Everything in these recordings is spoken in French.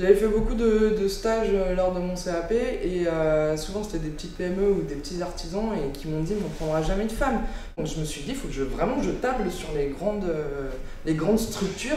J'avais fait beaucoup de, stages euh, lors de mon CAP et euh, souvent c'était des petites PME ou des petits artisans et qui m'ont dit on ne prendra jamais de femmes. Donc je me suis dit il faut que je, vraiment je table sur les grandes, euh, les grandes structures.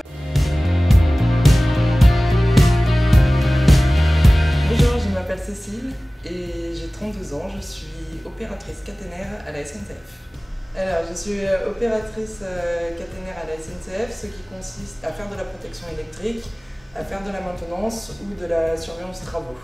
Bonjour, je m'appelle Cécile et j'ai 32 ans, je suis opératrice caténaire à la SNCF. Alors, je suis opératrice caténaire à la SNCF, ce qui consiste à faire de la protection électrique, à faire de la maintenance ou de la surveillance travaux.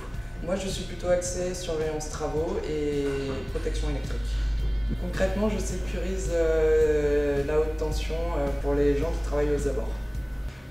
Moi, je suis plutôt axée surveillance travaux et protection électrique. Concrètement, je sécurise euh, la haute tension euh, pour les gens qui travaillent aux abords.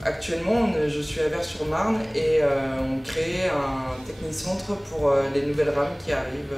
Actuellement, je suis à Vers-sur-Marne et euh, on crée un technicentre pour les nouvelles rames qui arrivent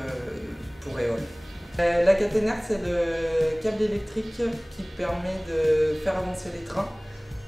pour EOL. La caténaire, c'est le câble électrique qui permet de faire avancer les trains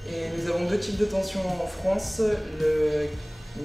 et nous avons deux types de tension en France, le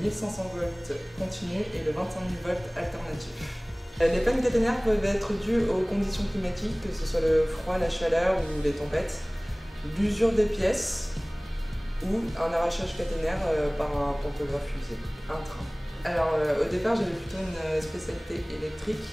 1500 volts continu et le 25 000 volts alternatif. Les pannes caténaires peuvent être dues aux conditions climatiques, que ce soit le froid, la chaleur ou les tempêtes, l'usure des pièces ou un arrachage caténaire euh, par un pantographe usé, un train. Alors euh, au départ j'avais plutôt une spécialité électrique,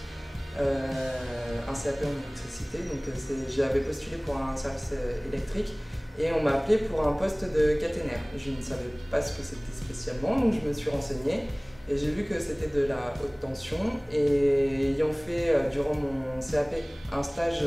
euh, un CAP en électricité, donc j'avais postulé pour un service électrique et on m'a appelé pour un poste de caténaire. Je ne savais pas ce que c'était spécialement, donc je me suis renseignée et j'ai vu que c'était de la haute tension. Et ayant fait euh, durant mon CAP un stage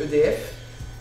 EDF,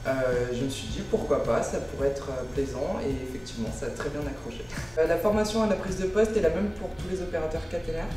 euh, e euh, je me suis dit pourquoi pas, ça pourrait être plaisant et effectivement ça a très bien accroché. la formation à la prise de poste est la même pour tous les opérateurs caténaires.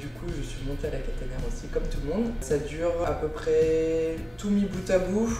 Du coup, je suis montée à la caténaire aussi, comme tout le monde. Ça dure à peu près tout mis bout à bout,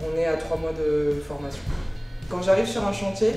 on est à trois mois de formation. Quand j'arrive sur un chantier,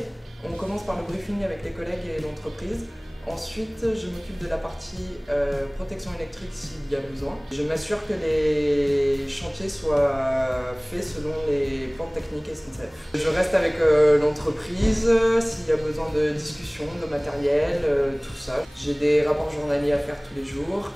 on commence par le briefing avec les collègues et l'entreprise. Ensuite, je m'occupe de la partie euh, protection électrique s'il y a besoin. Je m'assure que les chantiers soient faits selon les plans techniques SNCF. Je reste avec euh, l'entreprise s'il y a besoin de discussion, de matériel, euh, tout ça. J'ai des rapports journaliers à faire tous les jours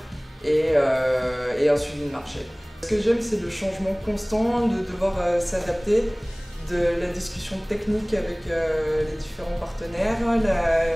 et, et un suivi de marché. Ce que j'aime, c'est le changement constant, de devoir euh, s'adapter, de la discussion technique avec euh, les différents partenaires,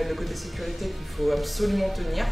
le côté sécurité qu'il faut absolument tenir.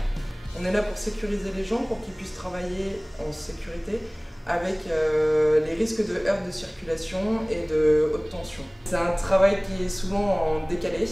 On est là pour sécuriser les gens, pour qu'ils puissent travailler en sécurité avec euh, les risques de heurts de circulation et de haute tension. C'est un travail qui est souvent en décalé,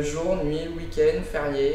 jour, nuit, week-end, férié.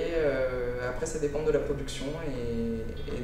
après, ça dépend de la production et,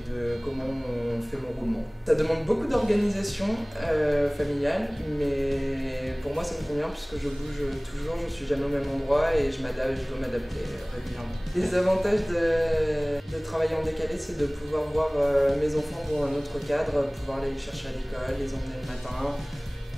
de comment on fait mon roulement. Ça demande beaucoup d'organisation euh, familiale, mais pour moi ça me convient puisque je bouge toujours, je suis jamais au même endroit et je m'adapte, je dois m'adapter régulièrement. Les avantages de, travailler en décalé, c'est de pouvoir voir euh, mes enfants dans un autre cadre, pouvoir les chercher à l'école, les emmener le matin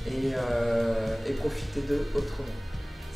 et, euh, et profiter d'eux autrement.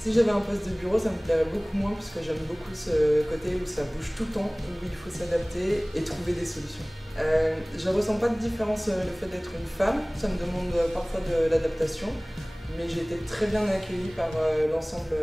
Si j'avais un poste de bureau, ça me plairait beaucoup moins puisque j'aime beaucoup ce côté où ça bouge tout le temps, où il faut s'adapter et trouver des solutions. Euh, je ressens pas de différence euh, le fait d'être une femme, ça me demande euh, parfois de l'adaptation, mais j'ai été très bien accueillie par l'ensemble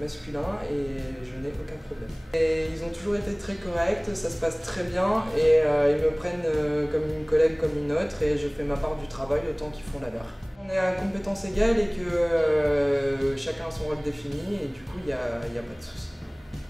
masculin et je n'ai aucun problème. Et ils ont toujours été très corrects, ça se passe très bien et ils me prennent comme une collègue, comme une autre et je fais ma part du travail autant qu'ils font la leur. On est à compétences égales et que chacun a son rôle défini et du coup il n'y a, a, pas de souci.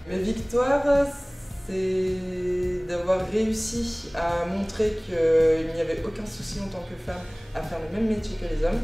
Mes victoires, c'est d'avoir réussi à montrer qu'il n'y avait aucun souci en tant que femme à faire le même métier que les hommes,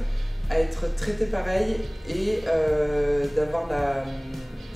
à être traitée pareil et euh, d'avoir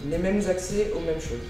les mêmes accès aux mêmes choses.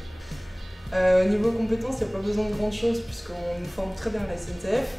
Euh, au niveau compétences, il n'y a pas besoin de grandes choses puisqu'on nous forme très bien à la SNCF.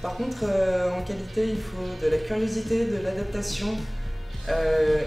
Par contre, euh, en qualité, il faut de la curiosité, de l'adaptation,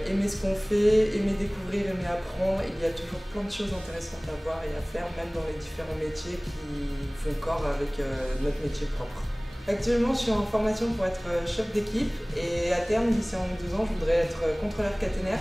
aimer ce qu'on fait, aimer découvrir, aimer apprendre. Il y a toujours plein de choses intéressantes à voir et à faire, même dans les différents métiers qui font corps avec notre métier propre. Actuellement, je suis en formation pour être euh, chef d'équipe et à terme, d'ici en deux ans, je voudrais être contrôleur caténaire.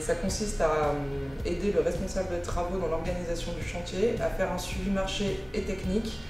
Ça consiste à aider le responsable de travaux dans l'organisation du chantier, à faire un suivi marché et technique,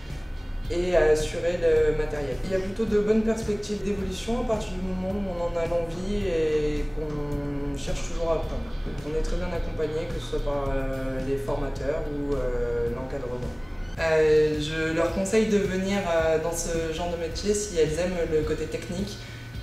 et à assurer le matériel. Il y a plutôt de bonnes perspectives d'évolution à partir du moment où on en a l'envie et qu'on cherche toujours à apprendre. On est très bien accompagné, que ce soit par euh, les formateurs ou euh, l'encadrement. Euh, je leur conseille de venir dans ce genre de métier si elles aiment le côté technique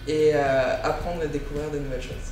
et apprendre et découvrir de nouvelles choses.